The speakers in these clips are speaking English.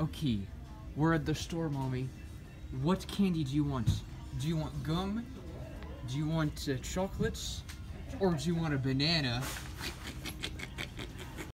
Okay, we're at the store, mommy. What candy do you want? Do you want gum? Do you want uh, chocolates? Or do you want a banana?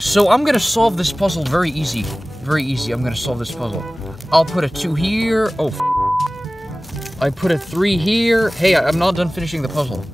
So I'm gonna solve this puzzle very easy. Very easy, I'm gonna solve this puzzle. I'll put a two here. Oh, I put a three here. Hey, I'm not done finishing the puzzle.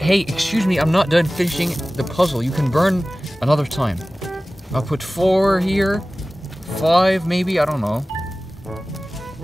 Hey, excuse me, I'm not done finishing the puzzle. You can burn another time. I'll put four here. Five, maybe? I don't know.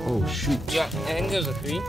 Oh, shoot. Yeah, I think there's a three.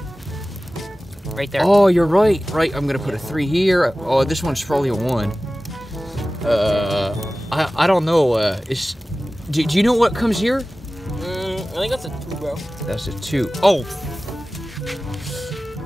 Right there. Oh, you're right. Right, I'm gonna put a three here. Oh, this one's probably a one. Uh, I, I don't know. Uh, is, do, do you know what comes here? Mm, I think that's a two, bro. That's a two. Oh.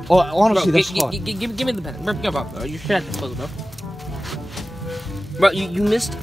Oh, honestly, bro, that's gi- hot. gi- gi- give, give me the pen. Bro, give up, bro. You should have this puzzle, bro. Bro, you, you missed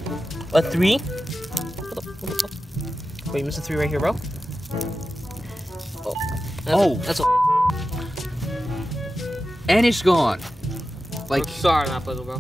a three. Wait, you missed a three right here, bro. Oh. That's Oh. A, that's a. And it's gone. Like, sorry, not puzzle, bro.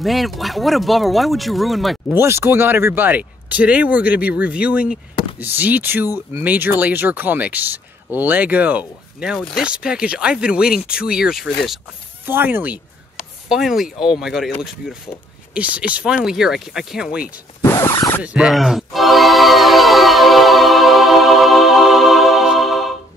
Man, what a bummer. Why would you ruin my. What's going on, everybody? Today we're going to be reviewing Z2 Major Laser Comics Lego. Now, this package, I've been waiting two years for this. Finally, finally. Oh my god, it looks beautiful. It's, it's finally here. I, I can't wait. What is that?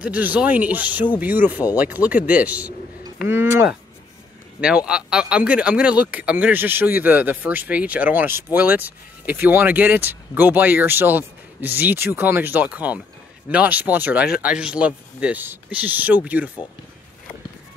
The design is so beautiful. Like, look at this. Mwah. Now I, I'm gonna I'm gonna look I'm gonna just show you the the first page. I don't want to spoil it. If you want to get it, go buy it yourself. Z2comics.com. Not sponsored. I just, I just love this. This is so beautiful.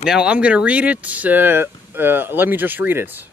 Now I'm gonna read it. Uh, uh, let me just read it.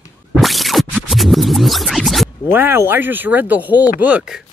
Wow! I just read the whole book.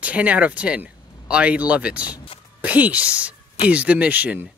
10 out of 10. I love it. Peace is the mission.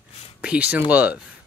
Peace and love.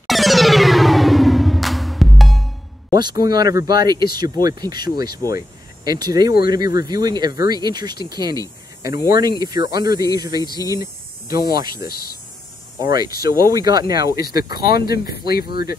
What's going on, everybody? It's your boy, Pink Shoelace Boy. And today we're going to be reviewing a very interesting candy. And warning, if you're under the age of 18, don't watch this. Alright, so what we got now is the condom-flavored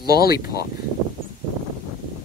lollipop.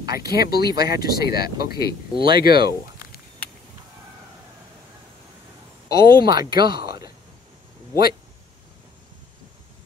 I can't believe I had to say that. Okay, Lego. Oh my god. What?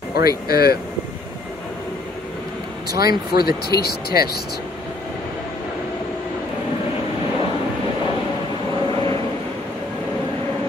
Alright, uh... Time for the taste test.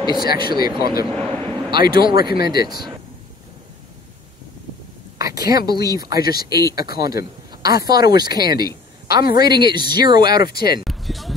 It's actually a condom. I don't recommend it. I can't believe I just ate a condom. I thought it was candy. I'm rating it 0 out of 10.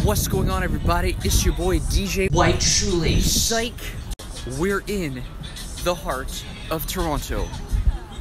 What's going on, everybody? It's your boy DJ White Shoelace. Psych. We're in the heart of Toronto.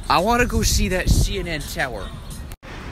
I want to go see that CNN tower.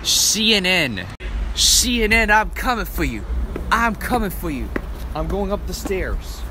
CNN. CNN, I'm coming for you. I'm coming for you. I'm going up the stairs.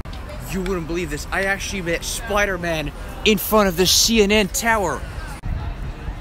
You wouldn't believe this. I actually met Spider-Man in front of the CNN tower.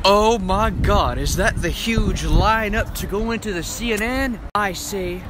Oh my god, is that the huge lineup to go into the CNN? I say,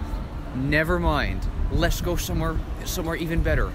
never mind. Let's go somewhere somewhere even better.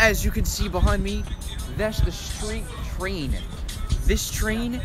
As you can see behind me, that's the street train. This train,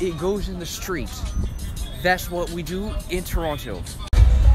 it goes in the street. That's what we do in Toronto.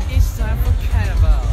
It's time for Carnival.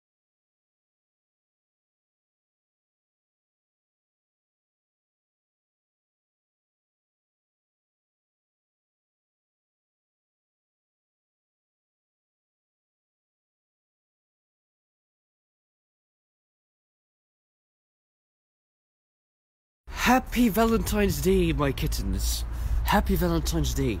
Happy Valentine's Day, my kittens. Happy Valentine's Day.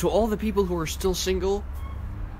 To all the people who are still single,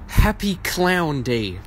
Happy Clown Day.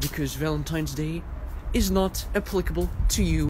Because Valentine's Day is not applicable to you.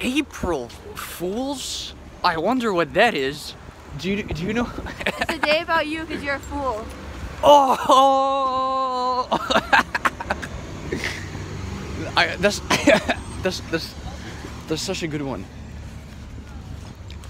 April Fools? I wonder what that is. Do you, do you know? It's a day about you because you're a fool. Oh! I, that's, that's, that's, that's such a good one.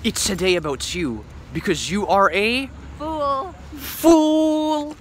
It's a day about you because you are a Fool. fool.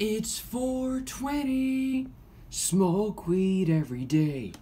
It's 420. Smoke weed every day.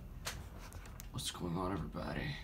What's going on, everybody?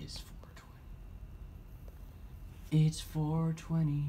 It's 420. It's 420.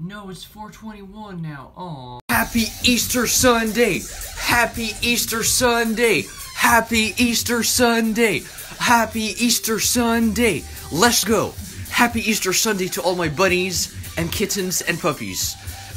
No, it's 421 now. Aw. Happy Easter Sunday! Happy Easter Sunday! Happy Easter Sunday! Happy Easter Sunday! Let's go! Happy Easter Sunday to all my bunnies and kittens and puppies.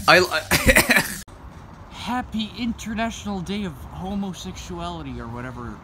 I. Happy International Day of Homosexuality or whatever.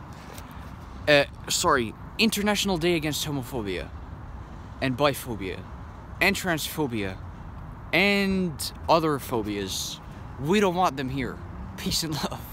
Uh, sorry, International Day Against Homophobia and biphobia and transphobia and other phobias. We don't want them here. Peace and love.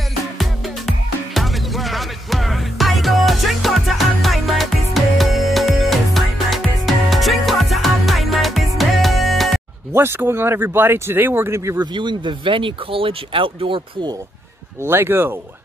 What's going on, everybody? Today we're going to be reviewing the Vanier College outdoor pool. Lego.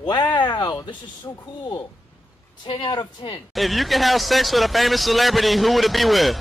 Wow, this is so cool. 10 out of 10. If you could have sex with a famous celebrity, who would it be with?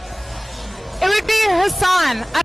It would be Hassan. I-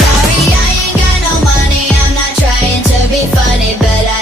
Sorry, I ain't got no money. I'm not trying to be funny, but I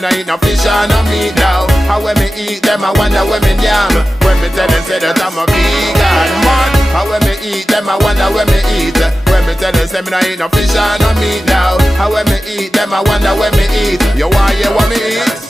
me tell them, say me no eat no fish or no meat now. How when me eat them, I wonder when me yam. When me tell them, say that I'm a vegan man. And when me eat them, I wonder when me eat. When me tell them, say me no eat no fish or no meat now. And when me eat them, I wonder when me eat. You want you what me eat?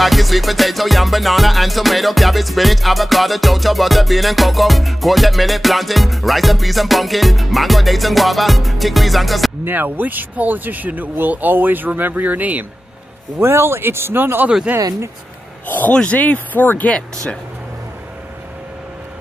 I eat sweet potato, yam, banana, and tomato, cabbage, spinach, avocado, chocho, butter, bean, and cocoa, courgette, millet, rice and peas and pumpkin, mango, dates and guava, chickpeas and cassava. Now, which politician will always remember your name? Well, it's none other than Jose Forget.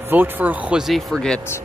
Vote for Jose Forget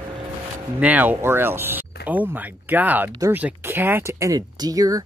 now or else. Oh my god, there's a cat and a deer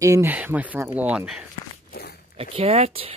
in my front lawn. A cat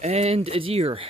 and a deer.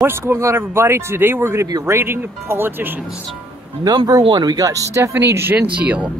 What's going on, everybody? Today we're going to be rating politicians. Number one, we got Stephanie Gentile,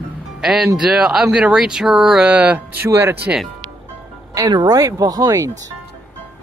and uh, I'm going to rate her uh, 2 out of 10. And right behind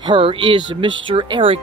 her is Mr. Eric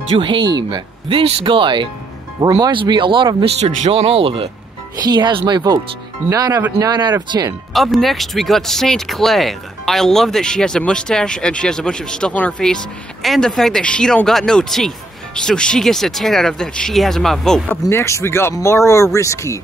Duhaime. This guy reminds me a lot of Mr. John Oliver. He has my vote. 9 out of, 9 out of 10. Up next, we got St. Clair. I love that she has a mustache and she has a bunch of stuff on her face, and the fact that she don't got no teeth. So she gets a 10 out of that. She has my vote. Up next, we got Marwah Rizqy.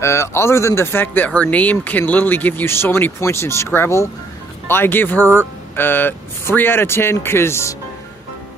Uh, other than the fact that her name can literally give you so many points in Scrabble, I give her uh, 3 out of 10 because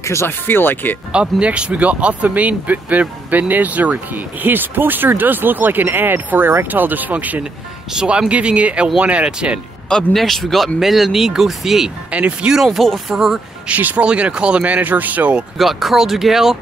because I feel like it. Up next, we got Othamain B- B- Benezeriki. His poster does look like an ad for erectile dysfunction, so I'm giving it a 1 out of 10. Up next, we got Melanie Gauthier. And if you don't vote for her, she's probably gonna call the manager, so we got Carl Dugal.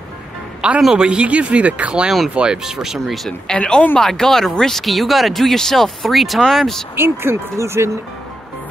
I don't know, but he gives me the clown vibes for some reason. And oh my god, Rizqy, you gotta do yourself three times? In conclusion,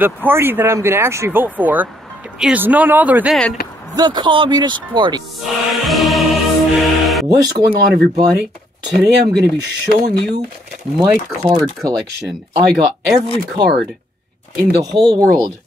the party that I'm gonna actually vote for is none other than the Communist Party. What's going on, everybody? Today I'm gonna be showing you my card collection. I got every card in the whole world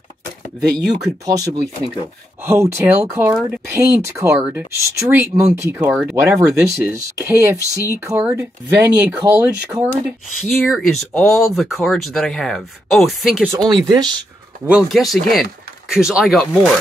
that you could possibly think of. Hotel card, paint card, street monkey card, whatever this is, KFC card, Vanier College card. Here is all the cards that I have. Oh, think it's only this? Well, guess again, cause I got more.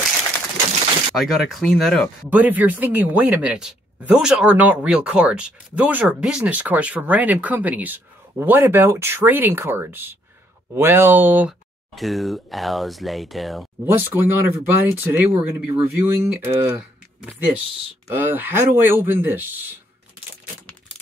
I gotta clean that up. But if you're thinking, wait a minute, those are not real cards. Those are business cards from random companies. What about trading cards? Well, Two hours later. What's going on, everybody? Today we're going to be reviewing, uh, this. Uh, how do I open this?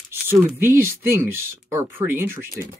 So these things are pretty interesting.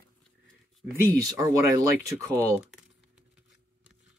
These are what I like to call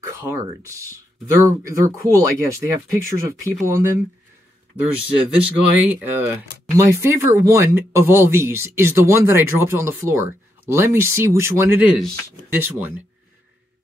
cards. They're, they're cool, I guess. They have pictures of people on them. There's uh, this guy, uh... My favorite one of all these is the one that I dropped on the floor. Let me see which one it is. This one.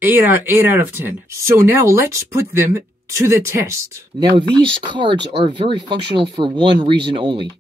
8 out, 8 out of 10. So now let's put them to the test. Now these cards are very functional for one reason only.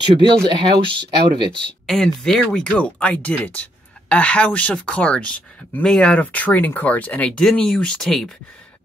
To build a house out of it. And there we go, I did it. A house of cards made out of trading cards and I didn't use tape.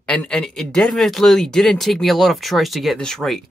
And, and it definitely didn't take me a lot of tries to get this right.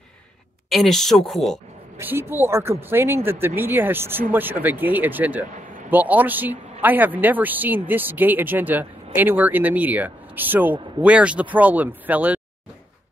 And it's so cool. People are complaining that the media has too much of a gay agenda. But honestly, I have never seen this gay agenda anywhere in the media. So, where's the problem, fellas?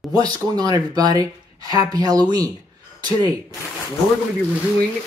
What's going on, everybody? Happy Halloween! Today, we're going to be reviewing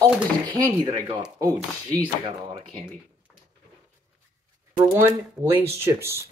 all this candy that I got. Oh, jeez, I got a lot of candy. For one, Lay's chips.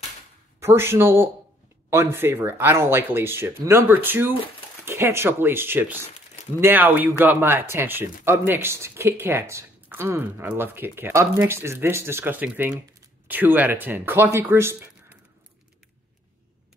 Personal unfavorite. I don't like Lay's chips. Number two, ketchup Lay's chips. Now you got my attention. Up next, Kit Kat. Mmm, I love Kit Kat. Up next is this disgusting thing. 2 out of 10. Coffee Crisp.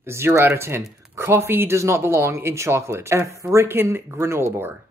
0 out of 10. Coffee does not belong in chocolate. A frickin' granola bar.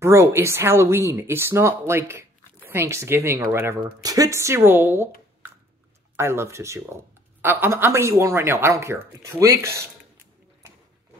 Bro, it's Halloween. It's not like Thanksgiving or whatever. Tootsie Roll. I love Tootsie Roll. I I'm, I'm gonna eat one right now. I don't care. Twix.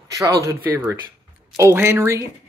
Childhood favorite. Oh, Henry.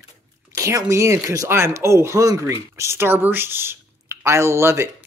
Count me in because I'm oh hungry. Starbursts. I love it.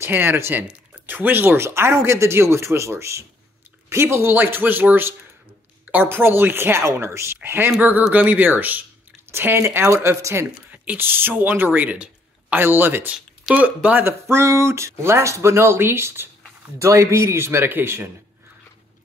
10 out of 10. Twizzlers. I don't get the deal with Twizzlers. People who like Twizzlers are probably cat owners. Hamburger gummy bears. 10 out of 10. It's so underrated. I love it. But by the fruit. Last but not least, diabetes medication.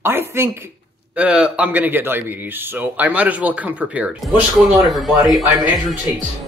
I think uh, I'm gonna get diabetes, so I might as well come prepared. What's going on, everybody? I'm Andrew Tate.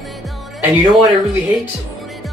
And you know what I really hate?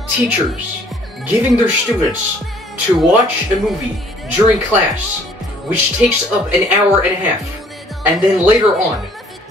Teachers giving their students to watch a movie during class, which takes up an hour and a half, and then later on,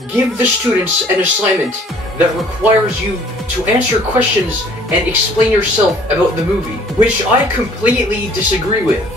give the students an assignment that requires you to answer questions and explain yourself about the movie, which I completely disagree with.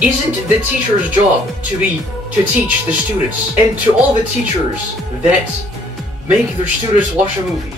Isn't the teacher's job to be to teach the students and to all the teachers that make their students watch a movie?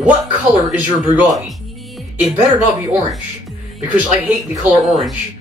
What color is your Bugatti? It better not be orange, because I hate the color orange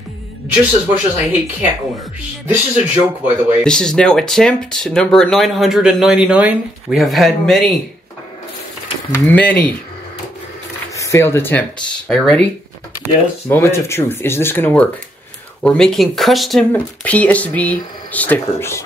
just as much as I hate cat owners. This is a joke, by the way. This is now attempt number 999. We have had many, many failed attempts. Are you ready? Yes. Moment of truth. Is this gonna work? We're making custom PSB stickers.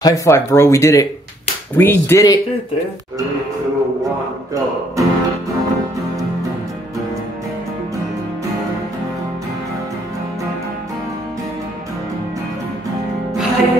High five, bro. We did it. We did it. Three, two, one, go.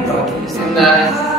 Rockies in the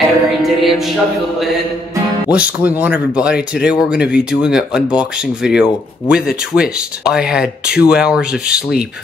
shuffling. What's going on everybody? Today we're gonna be doing an unboxing video with a twist. I had two hours of sleep.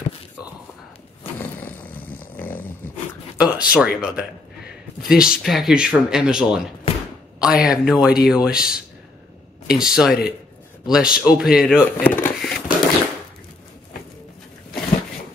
Oh, sorry about that. This package from Amazon. I have no idea what's inside it. Let's open it up and...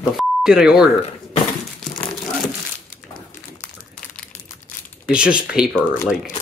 The did I order? It's just paper, like...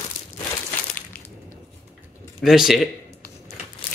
That's it?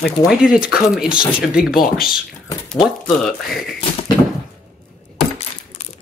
Like, why did it come in such a big box? What the...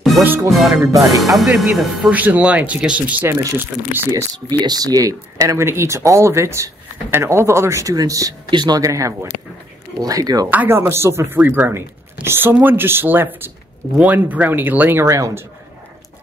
What's going on, everybody? I'm gonna be the first in line to get some sandwiches from VCS, VSCA. And I'm gonna eat all of it, and all the other students is not gonna have one. Lego. I got myself a free brownie. Someone just left one brownie laying around.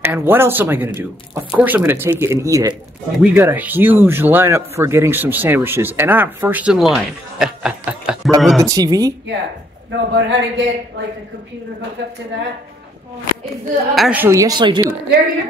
And what else am I gonna do? Of course I'm gonna take it and eat it. We got a huge lineup for getting some sandwiches, and I'm first in line. With the TV? Yeah. No, but how to get like a computer hooked up to that? Is the uh, Actually, yes I do.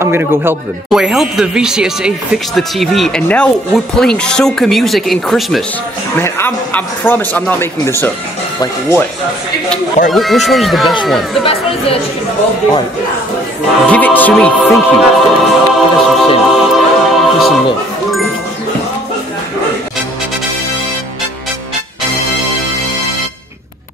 I'm gonna go help them. So I helped the VCSA fix the TV, and now we're playing soca music in Christmas. Man, I'm, I promise I'm not making this up. Like what? Alright, which one is the best one? The best one is the chicken. Alright. Give it to me, thank you. Give us some sandwich. Give some love.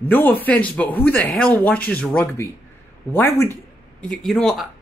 No offense, but who the hell watches rugby? Why would you, you know what?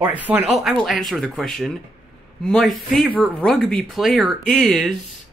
All right, fine. I'll, I will answer the question. My favorite rugby player is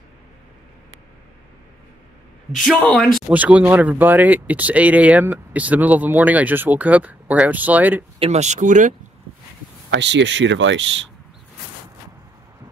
John. What's going on, everybody? It's 8 a.m. It's the middle of the morning. I just woke up. We're outside in my scooter. I see a sheet of ice.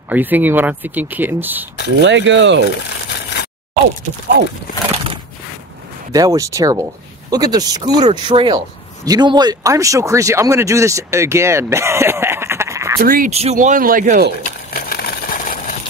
Are you thinking what I'm thinking, kittens? Lego. Oh, oh. That was terrible. Look at the scooter trail. You know what? I'm so crazy. I'm gonna do this again. Three, two, one, Lego.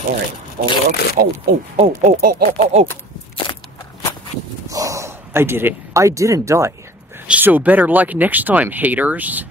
All right. Oh, oh, oh, oh, oh, oh, oh, oh, oh, oh. I did it. I didn't die. So better luck next time, haters.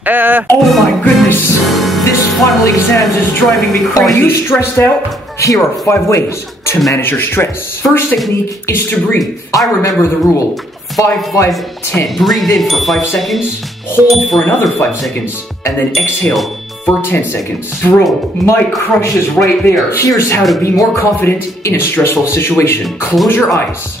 Uh, oh my goodness! This final exams is driving me crazy. Are you stressed out? Here are five ways to manage your stress. First technique is to breathe. I remember the rule. 5, 5, 10. Breathe in for 5 seconds, hold for another 5 seconds, and then exhale for 10 seconds. Bro, my crush is right there. Here's how to be more confident in a stressful situation. Close your eyes.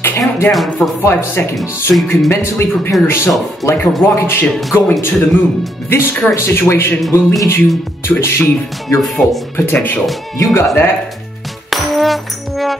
Count down for 5 seconds so you can mentally prepare yourself like a rocket ship going to the moon. This current situation will lead you to achieve your full potential. You got that?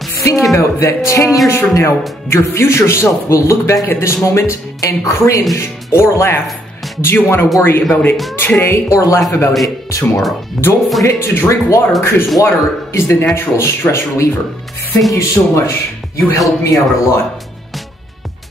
Think about that 10 years from now, your future self will look back at this moment and cringe or laugh. Do you want to worry about it today or laugh about it tomorrow? Don't forget to drink water because water is the natural stress reliever. Thank you so much. You helped me out a lot.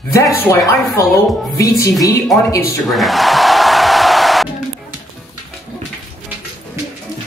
That's why I follow VTV on Instagram.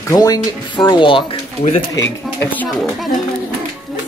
Going for a walk with a pig at school.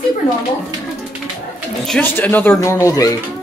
Super normal. Just another normal day.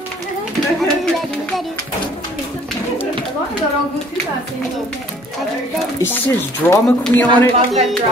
It says drama queen on it. All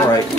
right.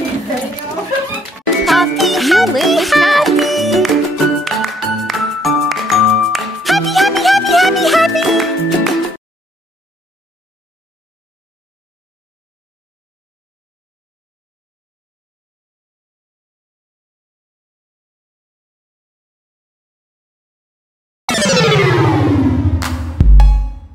You live with